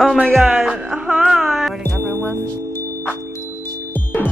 Oh my god. Hi. Morning, everyone.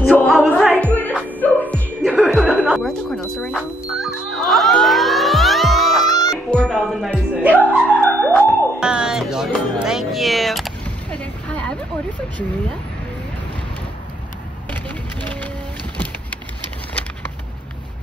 So I was like, We're at the Cornell right now. 4,096. Thank you. Hi, I have an order for Julia.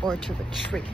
Or to retrieve.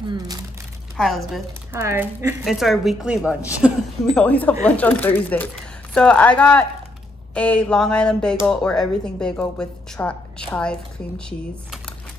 Hmm. Hi, Elizabeth. Hi. It's our weekly lunch. we always have lunch on Thursdays. So I got a Long Island bagel or everything bagel with chive cream cheese.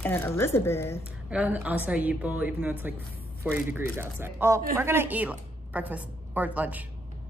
And Elizabeth. I got an acai bowl even though it's like 40 degrees outside. Oh, we're gonna eat breakfast or lunch.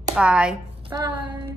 Bye. Bye.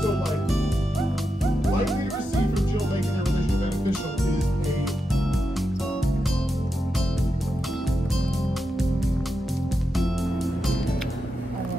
So like, likely to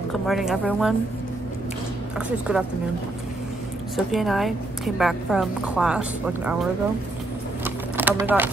Good morning, everyone. Actually, it's good afternoon. Sophie and I came back from class like an hour ago. And we got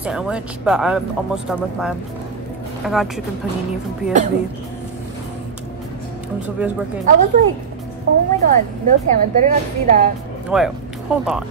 sandwich, but I'm almost done with mine. I got chicken panini from PSB. And Sophia's working. I was like, oh my god, no Sam, I better not see that. Wait, hold on.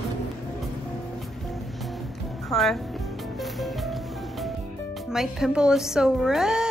Hi. My pimple is so red.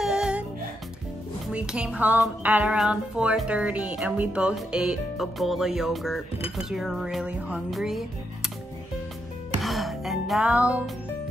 Came home at around 4.30 and we both ate a bowl of yogurt because we were really hungry. And now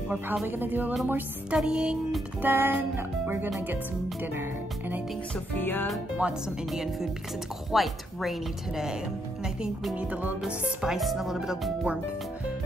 we're probably gonna do a little more studying, but then we're gonna get some dinner. And I think Sophia wants some Indian food because it's quite rainy today. And I think we need a little bit of spice and a little bit of warmth.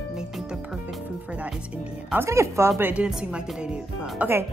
And I think the perfect food for that is Indian. I was gonna get pho, but it didn't seem like the day to eat pho. Okay.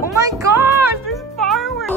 Oh my gosh, there's fireworks.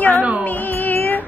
Yummy.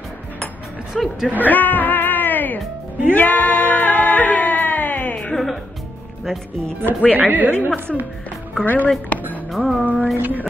It's like different. Yay! Yay! Let's eat. Wait, I really want some garlic naan.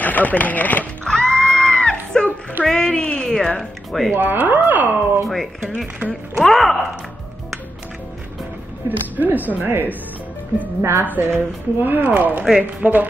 I'm opening it. Ah, so pretty. Wait. Wow. Wait, can you, can you? Ah! The spoon is so nice. It's massive. Wow. Okay, we'll go.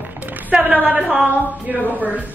7-Eleven haul. You know, go first.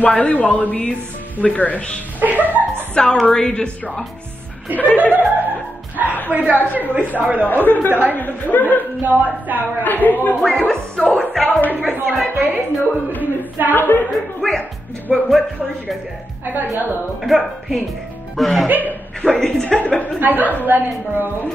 Wiley Wallabies licorice. Sourageous drops. Wait, they're actually really sour though. I was dying in the film. Not sour at all. Wait, it was so sour. Did you guys see my face? No, it was even sour. Wait, what, what colors did you guys get? I got yellow. I got pink. bruh. Wait, you said I got lemon, bro.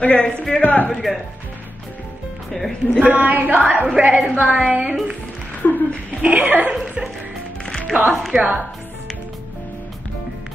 Okay, Sophia got, what'd you get? Here. I got red vines and cough drops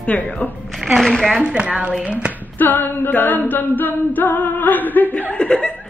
There you go. and the grand finale. Dun dun dun dun dun dun.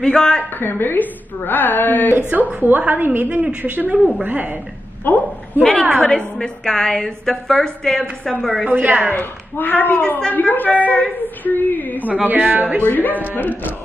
We got, Cranberry Sprite. It's so cool how they made the nutrition label red. Oh, Merry Wow. Christmas, guys. The first day of December is Oh, today. yeah. wow. Happy December you guys have 1st. a. Oh my god, Yeah, we we should. Where you guys put it though?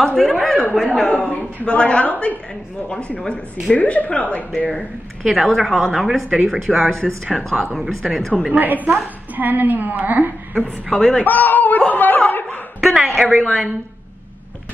I was thinking about it in the window, oh window. but like I don't think, and well, obviously no one's gonna see. Maybe we should put out like there. Okay, that was our haul. Now we're gonna study for two hours because it's 10 o'clock and we're gonna study until But midnight. it's not 10 anymore. It's probably like. Oh, Good night, everyone.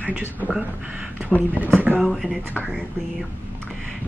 I just woke up 20 minutes ago and it's currently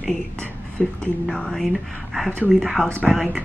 8.59. I have to leave the house by like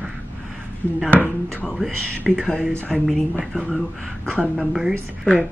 9, 12-ish because I'm meeting my fellow club members. Okay,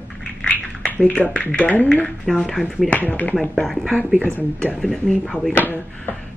makeup done. Now time for me to head out with my backpack because I'm definitely probably gonna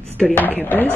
study on campus.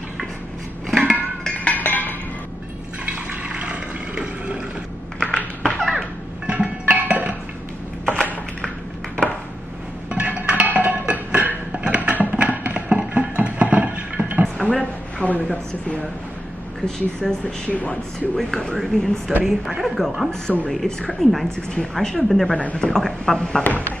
I'm gonna probably wake up Sophia because she says that she wants to wake up early and study. I gotta go. I'm so late. It's currently 9:16. I should have been there by 9:15. Okay, bye bye bye.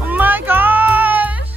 Oh my gosh!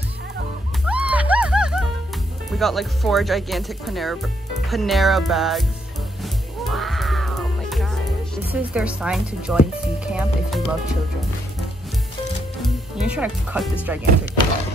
we got like four gigantic Panera Panera bags. Wow! Oh my gosh! This is their sign to join C Camp if you love children. You're trying to cut this gigantic bag.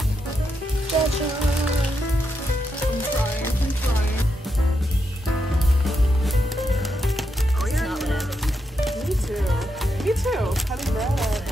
Me too. Happy bread.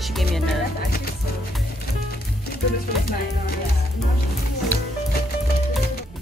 She gave me a note.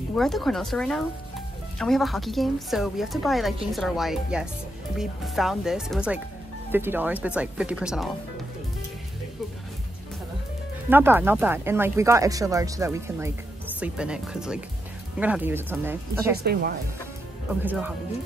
We're at the Cornell store right now, and we have a hockey game, so we have to buy like things that are white. Yes, we found this. It was like fifty dollars, but it's like fifty percent off. Not bad, not bad. And like we got extra large so that we can like sleep in it, cause like I'm gonna have to use it someday. Okay. Explain why. Oh, because of the hockey game?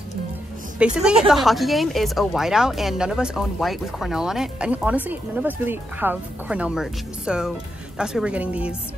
Basically, the hockey game is a whiteout, and none of us own white with Cornell on it. And honestly, none of us really have Cornell merch, so that's why we're getting these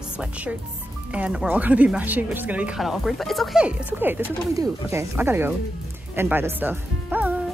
sweatshirts. And we're all gonna be matching, which is gonna be kind of awkward, but it's okay. It's okay. This is what we do. Okay, I gotta go and buy this stuff. Bye.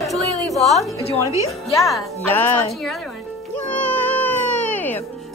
Completely vlog? Do you want to be? Yeah. Yeah. I Yeah. was watching your other one.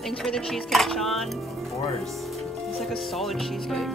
Yay! Thanks for the cheesecake, Sean. Of course. It's like a solid cheesecake.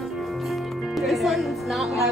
This one's not mine.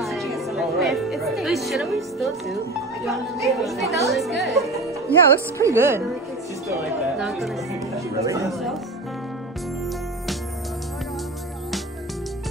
Oh, wait, shouldn't we still do? Wait, that looks good. Yeah, it looks pretty good. She's still like that. Not gonna say. Really?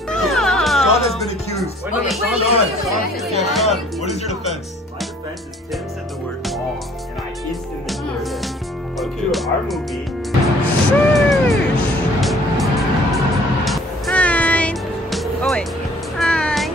Sean has been accused. Wait, no, no, Sean, Sean, Sean, yeah, Sean, what is your defense? My defense is Tim said the word all, and I instantly knew it. But dude, our movie. Hi. Oh wait. Hi.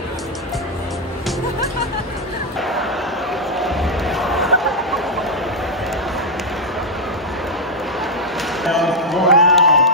More now.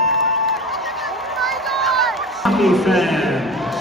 Hockey fans.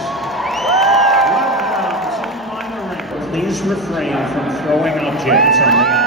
Welcome to minor. Please refrain from throwing objects on the ice.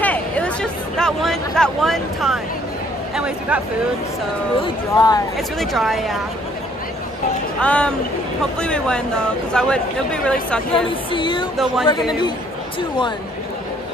Okay. It was just that one that one time. Anyways, we got food, so it's really dry. It's really dry, yeah. Um, hopefully we win though, because I would. It would be really sucky. Let me see you. The one. We're gonna be two one.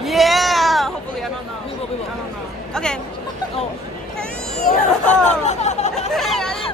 Yeah. Hopefully, I don't know. We will. We will. I don't know. Okay. Oh. Hey.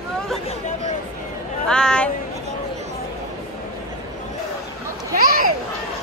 Know. Bye. Let's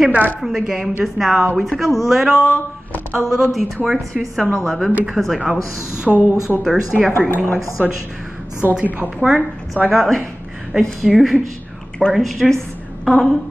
came back from the game just now. We took a little a little detour to 7-Eleven because like I was so so thirsty after eating like such salty popcorn. So I got like a huge orange juice um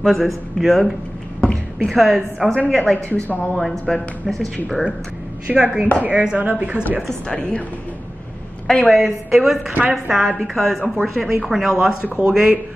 what's this jug because I was gonna get like two small ones, but this is cheaper. She got green tea Arizona because we have to study. Anyways, it was kind of sad because unfortunately Cornell lost to Colgate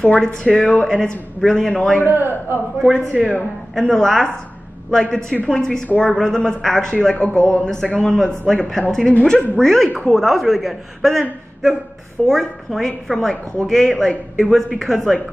four to two, and it's really annoying. Four to oh, two, and the last, like the two points we scored, one of them was actually like a goal, and the second one was like a penalty thing, which was really cool. That was really good. But then the fourth point from like Colgate, like it was because like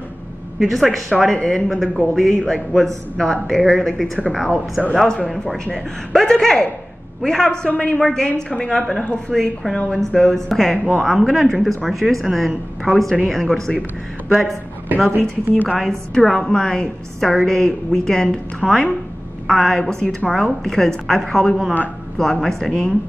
they just like shot it in when the goalie like was not there, like they took him out. So that was really unfortunate. But it's okay. We have so many more games coming up, and hopefully Cornell wins those. Okay, well I'm gonna drink this orange juice and then probably study and then go to sleep. But lovely taking you guys throughout my Saturday weekend time. I will see you tomorrow because I probably will not vlog my studying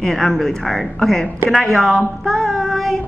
and I'm really tired. Okay, good night y'all. Bye.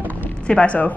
Say bye, so.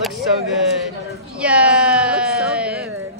Looks so good. Yeah.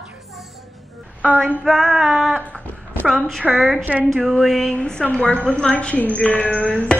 Looks so good. I'm back from church and doing some work with my chingus.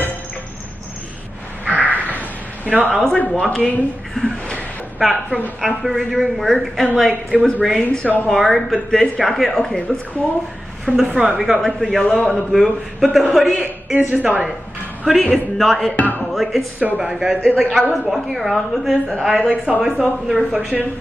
You know, I was like walking back from after doing work and like it was raining so hard, but this jacket, okay, looks cool from the front. We got like the yellow and the blue, but the hoodie is just not it. Hoodie is not it at all. Like it's so bad, guys. It like I was walking around with this and I like saw myself in the reflection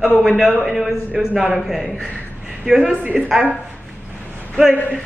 of a window and it was it was not okay. you guys want to see? It's I like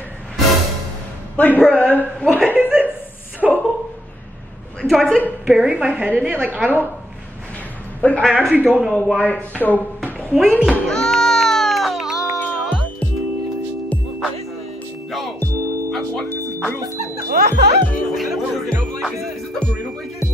like bruh, why is it so? Do I have to like bury my head in it? Like I don't like I actually don't know why it's so pointy. No, I wanted this in middle school. Is that a burrito blanket? Is it the burrito blanket?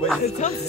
Wait, it sounds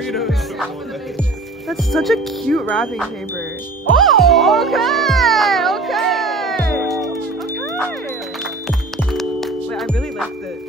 scripted. Burrito wraps. That's such a cute wrapping paper. Oh, okay, okay, okay. Wait, I really like this.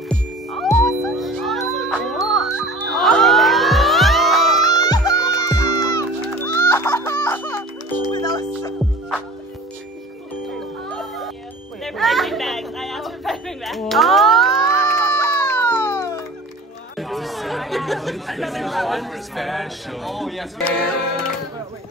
They're piping bags. I asked for piping bags. Oh, yes.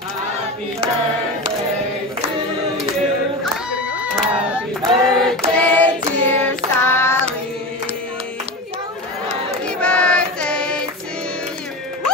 Happy birthday to you. Happy birthday, dear Sally. Happy birthday to you. Woo!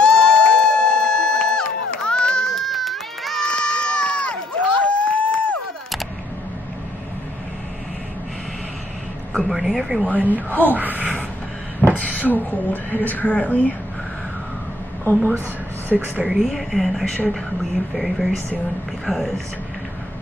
Oh! Good morning, everyone. Oh, so cold. It is currently almost 6.30 and I should leave very, very soon because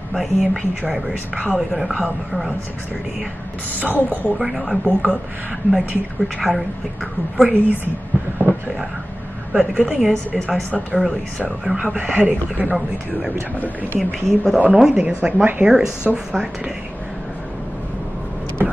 my EMP driver is probably gonna come around 6.30. It's so cold right now. I woke up and my teeth were chattering like crazy. So yeah. But the good thing is, is I slept early, so I don't have a headache like I normally do every time I look at EMP. But the annoying thing is like my hair is so flat today. Oh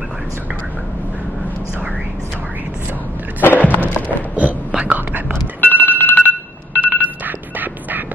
my god, it's so dark. Sorry, sorry, it's so it's Oh my god, I bumped it. Stop, stop, stop.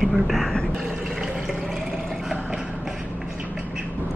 and we're back.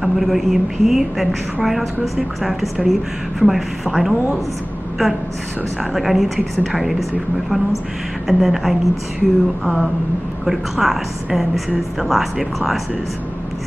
I'm gonna go to EMP, then try not to go to sleep because I have to study for my finals. That's so sad. Like I need to take this entire day to study for my finals, and then I need to um, go to class, and this is the last day of classes.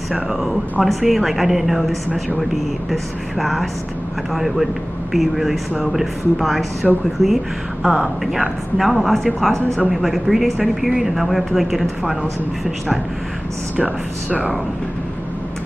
So honestly, like I didn't know this semester would be this fast. I thought it would be really slow, but it flew by so quickly. Um, and yeah, it's now the last day of classes, and we have like a three-day study period, and now we have to like get into finals and finish that stuff. So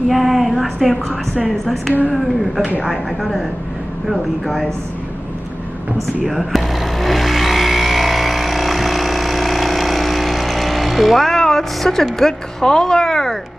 Yay, last day of classes, let's go. Okay, I, I gotta, I gotta leave guys. We'll see ya. Wow, it's such a good color.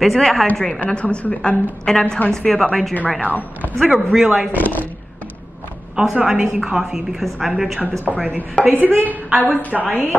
Basically, I had a dream, and I'm telling Sophia, I'm, um, and I'm telling Sophia about my dream right now. It's like a realization. Also, I'm making coffee because I'm gonna chug this before I leave. Basically, I was dying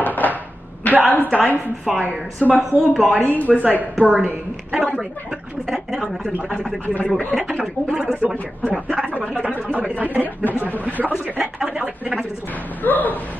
but I was dying from fire. So my whole body was like burning.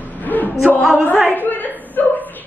So I was like,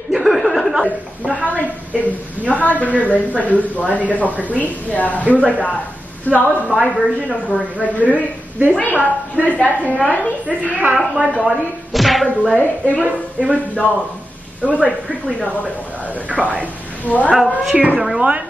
no, no, no. You know how like it, you know how like when your limbs like lose blood and it gets all prickly? Yeah. It was like that. So that was my version of burning. Like literally, this half, this hand, this half my body, with my like leg, it was it was numb. It was like prickly numb. I was like, oh my god, I'm gonna cry. What? Oh, cheers, everyone.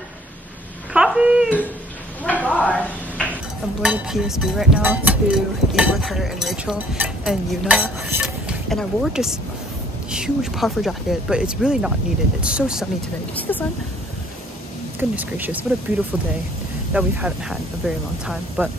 Coffee. Oh my gosh. I'm going to PSB right now to eat with her and Rachel and Yuna. And I wore this huge puffer jacket, but it's really not needed. It's so sunny today. Do you see the sun? Goodness gracious, what a beautiful day that we haven't had in a very long time. But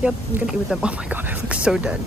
yep, I'm gonna eat with them. Oh my god, I look so dead.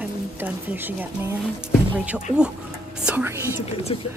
I'm done finishing up, Man and Rachel. Oh, sorry. It's okay, it's okay.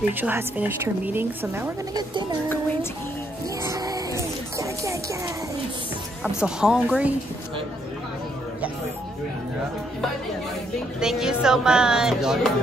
Rachel has finished her meeting, so now we're gonna get dinner. Going to eat. Yes, yes, yes, yes. I'm so hungry. Thank you so much.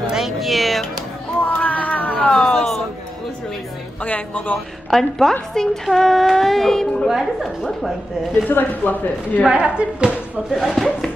Thank you. Wow. It was really good. Okay, we'll go. Unboxing time! Why does it look like this? Just to like fluff it. Do I have to go flip it like this?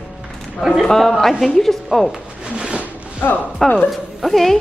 Or is it Um, I think you just. Oh. Oh. Oh. Okay.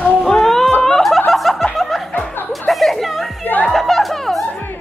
Oh.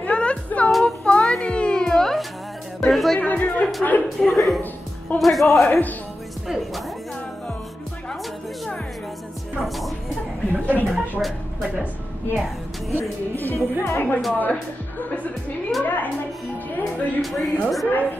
no, that's so funny. There's like. Oh my gosh. Wait, what? Like, I want to see Like this? Yeah. Oh my gosh. Mesopotamia? Yeah, and like Egypt. The Euphrates. I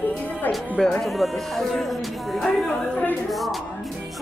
think Egypt like. Bro, that's all about this. I know, like,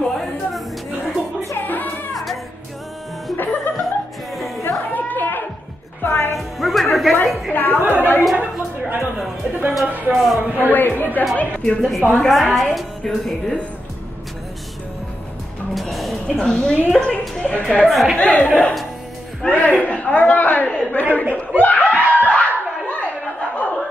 why is that a oh my Fine. Wait, wait, we're getting. Why you haven't? I don't know. It depends how strong. Oh wait, you definitely Feel the, the pages, guys. Feel the pages. It's really thick. Okay. Alright, alright. Everything.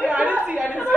Yeah, I didn't see, I didn't see. Oh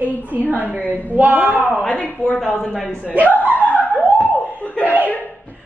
Eighteen hundred. Wow, I think 4,096.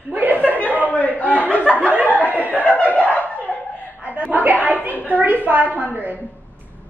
Wait a second. Oh, wait. Uh, oh okay, I think thirty-five hundred.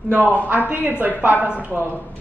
No, I think it's like 5,012.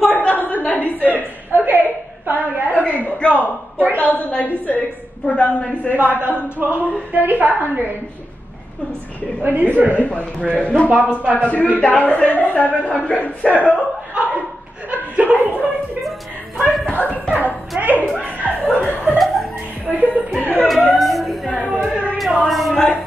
4,096. Okay, final guess. Okay, go. 4,096. 4,096. 5,012. Thirty-five hundred. I'm scared. What is You're it? really funny. No, Bob was 5,000. 2,702. Five thousand kind of big. Look at the picture.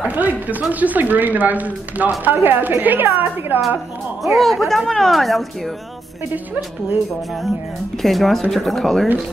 I feel like this one's just like ruining the vibes it's not. Okay, okay, take it off, take it off. Oh, put that one on. That was cute. Wait, there's too much blue going on here. Okay, do you want to switch up the colors?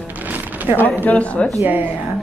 They're all do you wanna switch? Yeah, yeah,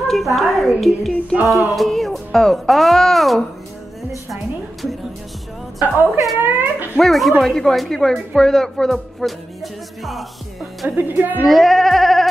yeah. Batteries. Oh. Oh, oh! Is it shining? Uh, okay. Wait, wait, keep going, keep going, keep going. For the, for the, for the. I think you can. Yeah!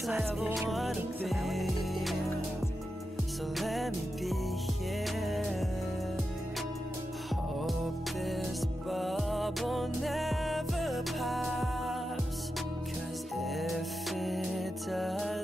But you asked me to show things about. So let me be here. Hope this bubble never pops. Cause if it does.